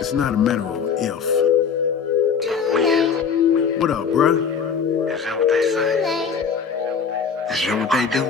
It's not a matter of if. When? What up, bruh? Is that what they say? Is that what they do?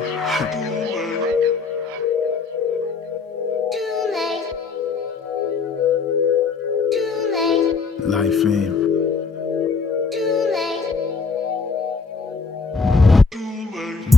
Late. Do late. Life fam.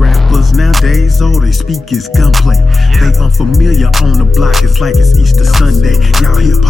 Rappers nowadays, all they speak is gunplay. They unfamiliar on the block, it's like it's Easter Sunday. Y'all hip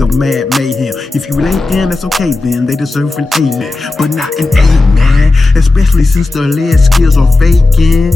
of mad mayhem. If you ain't in, that's okay then. They deserve an amen, but not an amen. Especially since their lead skills are faking.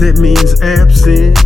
That means absent.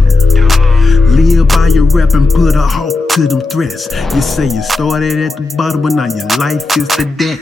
Live by your rep and put a halt to them threats. You say you started at the bottom, but now your life is the debt.